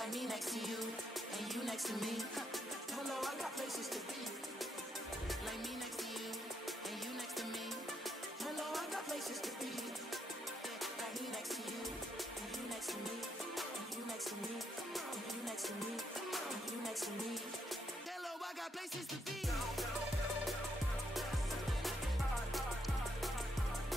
like me next to you, and you next to me. Hello, I got places to be.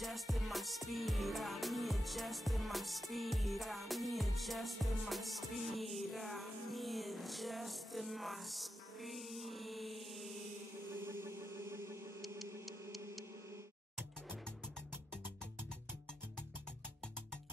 Adjusting my speed. Got me adjusting my speed. Got me adjusting my speed. Got me adjusting my speed.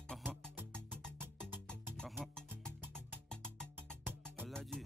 Uh huh. Uh huh. Olaji.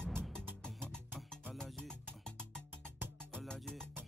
Uh huh. Uh, Olaji. Uh. Olaji.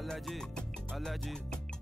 Alaji. Alaji.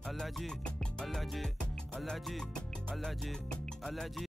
Alaji. Alaji. Alaji. Alaji. Alaji.